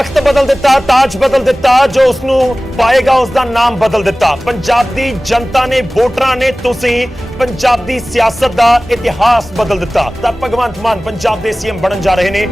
ਤਖਤ ਬਦਲ ਦਿੱਤਾ, ਤਾਜ ਬਦਲ ਦਿੱਤਾ, ਜੋ ਉਸ ਨੂੰ ਪਾਏਗਾ ਉਸ ਦਾ ਨਾਮ ਬਦਲ ਦਿੱਤਾ। ਪੰਜਾਬ ਦੀ ਜਨਤਾ ਨੇ ਵੋਟਰਾਂ ਨੇ ਤੁਸੀਂ ਪੰਜਾਬ ਦੀ ਸਿਆਸਤ ਦਾ ਇਤਿਹਾਸ ਬਦਲ ਦਿੱਤਾ। ਤਾਂ ਭਗਵੰਤ ਮਾਨ ਪੰਜਾਬ ਦੇ ਸੀਐਮ ਬਣਨ ਜਾ ਰਹੇ ਨੇ।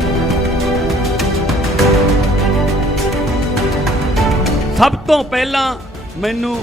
ਸਭ ਤੋਂ ਪਹਿਲਾਂ ਮੈਨੂੰ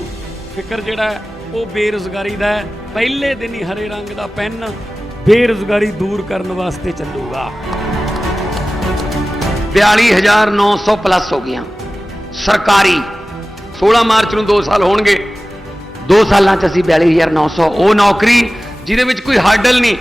ਫਿਕਰ ਜਿਹੜਾ ਹੈ, ਉਹ ਬੇਰੁਜ਼ਗਾਰੀ ਦਾ ਹੈ। ਪਹਿਲੇ ਦਿਨ ਹੀ ਹਰੇ ਰੰਗ ਦਾ ਪੈਨ ਬੇਰੁਜ਼ਗਾਰੀ ਦੂਰ ਕਰਨ ਵਾਸਤੇ ਚੱਲੂਗਾ। 42900 ਪਲੱਸ ਹੋ ਗਈਆਂ। ਸਰਕਾਰੀ 16 ਮਾਰਚ ਨੂੰ 2 ਸਾਲ ਹੋਣਗੇ। 2 ਸਾਲਾਂ ਚ ਅਸੀਂ 42900 ਉਹ ਨੌਕਰੀ ਜਿਹਦੇ ਵਿੱਚ ਕੋਈ ਹਰਡਲ ਨਹੀਂ,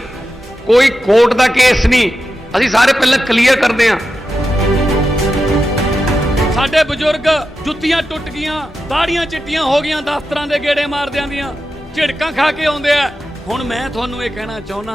ਕੋਈ ਕੋਰਟ ਦਾ ਕੇਸ ਨਹੀਂ, ਅਸੀਂ ਸਾਰੇ ਪਹਿਲਾਂ ਕਲੀਅਰ ਕਰਦੇ ਹਾਂ। ਸਾਡੇ ਬਜ਼ੁਰਗ ਜੁੱਤੀਆਂ ਟੁੱਟ ਗਈਆਂ, ਦਾੜੀਆਂ ਚਿੱਟੀਆਂ ਹੋ ਗਈਆਂ, ਦਫ਼ਤਰਾਂ ਦੇ ਗੇੜੇ ਮਾਰਦਿਆਂ ਦੀਆਂ ਝਿੜਕਾਂ ਖਾ ਕੇ ਆਉਂਦੇ ਆ। ਹੁਣ ਮੈਂ ਤੁਹਾਨੂੰ ਇਹ ਕਹਿਣਾ ਚਾਹੁੰਦਾ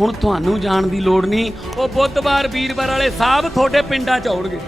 ਹੁਣ ਤੁਹਾਨੂੰ ਜਾਣ ਦੀ ਲੋੜ ਨਹੀਂ। ਉਹ ਬੁੱਧਵਾਰ ਵੀਰਵਾਰ ਵਾਲੇ ਸਾਹਿਬ ਤੁਹਾਡੇ ਪਿੰਡਾਂ ਚ ਆਉਣਗੇ।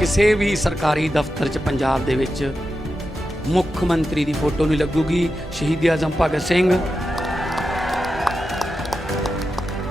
ਕਿਸੇ ਵੀ ਸਰਕਾਰੀ ਦਫ਼ਤਰ 'ਚ ਪੰਜਾਬ ਦੇ ਵਿੱਚ ਮੁੱਖ ਮੰਤਰੀ ਦੀ ਫੋਟੋ ਨਹੀਂ ਲੱਗੂਗੀ। ਸ਼ਹੀਦ ਆਜ਼ਮ ਭਗਤ ਸਿੰਘ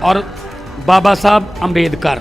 ਔਰ ਬਾਬਾ ਸਾਹਿਬ ਅੰਬੇਦਕਰ।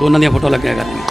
ਉਹਨਾਂ ਦੀਆਂ ਫੋਟੋ ਲੱਗਿਆ ਕਰਨੀਆਂ।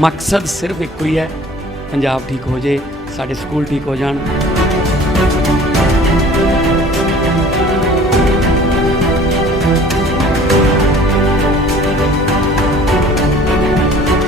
ਮਕਸਦ ਸਿਰਫ ਇੱਕੋ ਹੀ ਹੈ, ਪੰਜਾਬ ਠੀਕ ਹੋ ਜੇ, ਸਾਡੇ ਸਕੂਲ ਠੀਕ ਹੋ ਜਾਣ।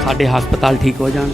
ਸਾਡੇ ਹਸਪਤਾਲ ਠੀਕ ਹੋ ਜਾਣ।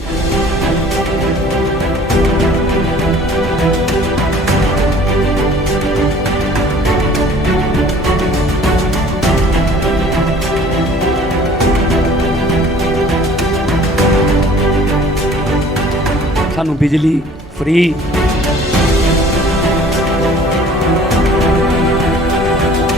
ਸਾਨੂੰ ਬਿਜਲੀ ਫ੍ਰੀ।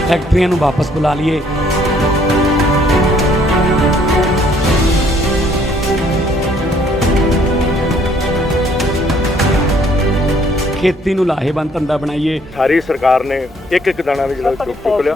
ਫੈਕਟਰੀਆਂ ਨੂੰ ਵਾਪਸ ਬੁਲਾ ਲਈਏ। ਖੇਤੀ ਨੂੰ ਲਾਹੇਵੰਦ ਧੰਦਾ ਬਣਾਈਏ। ਸਾਰੀ ਸਰਕਾਰ ਨੇ ਇੱਕ ਇੱਕ ਦਾਣਾ ਵੀ ਜਿਹੜਾ ਚੁੱਕ ਚੁੱਕ ਲਿਆ।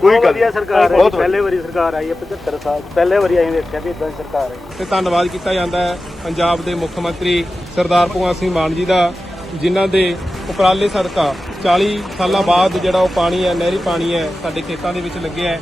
ਕੋਈ ਗੱਲ ਵਧੀਆ ਸਰਕਾਰ ਹੈ ਬਹੁਤ ਪਹਿਲੇ ਵਾਰੀ ਸਰਕਾਰ ਆਈ ਹੈ 75 ਸਾਲ। ਪਹਿਲੇ ਵਾਰੀ ਆਈ ਵੇਖਿਆ ਵੀ ਇਦਾਂ ਸਰਕਾਰ ਹੈ। ਤੇ ਧੰਨਵਾਦ ਕੀਤਾ ਜਾਂਦਾ ਹੈ ਪੰਜਾਬ ਦੇ ਮੁੱਖ ਮੰਤਰੀ ਸਰਦਾਰ ਭਗਵੰਤ ਸਿੰਘ ਮਾਨ ਜੀ ਦਾ ਜਿਨ੍ਹਾਂ ਦੇ ਉਪਰਾਲੇ ਸਦਕਾ 40 ਸਾਲਾਂ ਬਾਅਦ ਜਿਹੜਾ ਉਹ ਪਾਣੀ ਹੈ ਨਹਿਰੀ ਪਾਣੀ ਹੈ ਸਾਡੇ ਖੇਤਾਂ ਦੇ ਵਿੱਚ ਲੱਗਿਆ ਹੈ।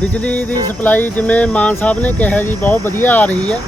ਬਿਜਲੀ ਦੀ ਸਪਲਾਈ ਜਿਵੇਂ ਮਾਨ ਸਾਹਿਬ ਨੇ ਕਿਹਾ ਜੀ ਬਹੁਤ ਵਧੀਆ ਆ ਰਹੀ ਹੈ।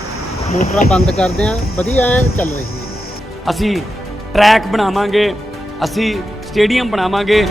ਮੋਟਰਾਂ ਬੰਦ ਕਰਦੇ ਆ ਵਧੀਆ ਐਨ ਚੱਲ ਰਹੀ ਹੈ। ਅਸੀਂ ਟਰੈਕ ਬਣਾਵਾਂਗੇ, ਅਸੀਂ ਸਟੇਡੀਅਮ ਬਣਾਵਾਂਗੇ।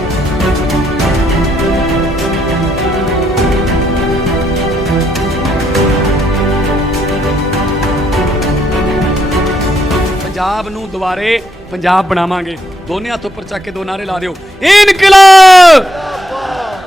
ਪੰਜਾਬ ਨੂੰ ਦੁਬਾਰੇ ਪੰਜਾਬ ਬਣਾਵਾਂਗੇ। ਦੋਨੇ ਹੱਥ ਉੱਪਰ ਚੱਕ ਕੇ ਦੋ ਨਾਰੇ ਲਾ ਦਿਓ। ਇਨਕਲਾਬ!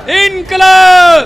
ਇਨਕਲਾਬ!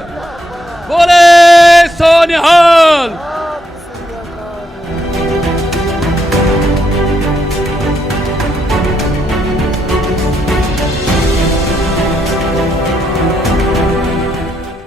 ਬੋਲੇ ਸੋਨਿਹਾ